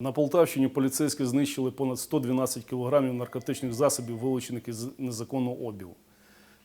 На Полтавщині поліцейські знищили понад 112 кілограмів наркотичних засобів, вилучених із незаконного обігу.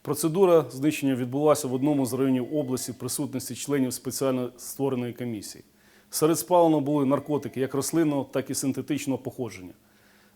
Процедура знищення відбулася в одному з районів області в присутності членів спеціально створеної комісії. Серед спаленого були наркотики як рослинного, так і синтетичного походження.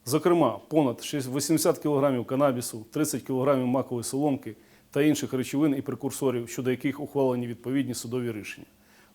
Зокрема, понад 80 кг канабісу, 30 кг макової соломки та інших речовин і прекурсорів, щодо яких ухвалені відповідні судові рішення.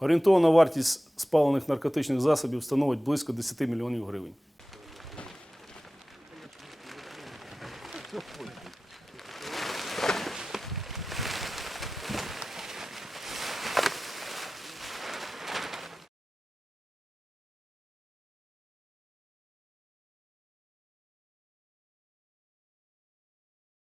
Орієнтована вартість спалених наркотичних засобів становить близько 10 мільйонів гривень.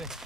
없어요.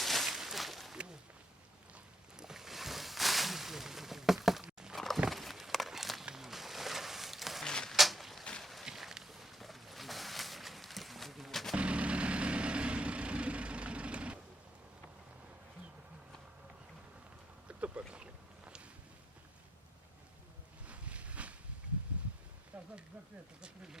закрыто, закрыто.